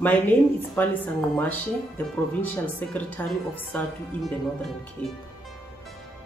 My name is Palesa Nqumashe, the Provincial Secretary of SADTU in the Northern Cape.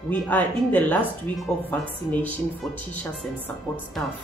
We are in the last week of vaccination for teachers and support staff.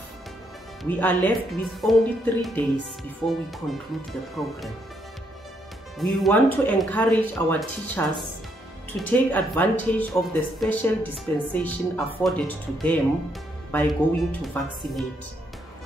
We are left with only three days before we conclude the program. We want to encourage our teachers to take advantage of the special dispensation afforded to them by going to vaccinate.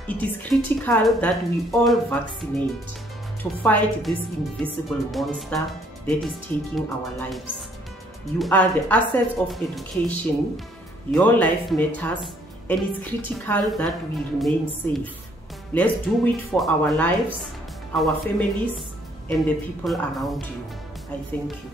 It is critical that we all vaccinate to fight this invisible monster that is taking our lives. You are the assets of education, your life matters, and it's critical that we remain safe. Let's do it for our lives, our families, and the people around you. I thank you.